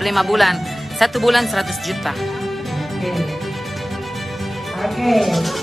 lima bulan. Satu bulan 100 juta. Oke. Oke.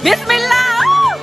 Bismillah.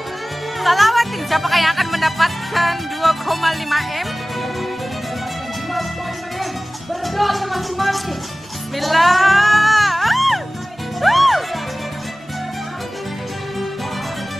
Salawatin. Siapa yang akan mendapatkan 2,5 M? Berdoa masing-masing. Bismillah. Ah! Ah!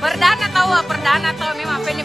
Perdana tahu, perdana tahu memang Penny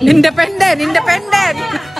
Independent, independent.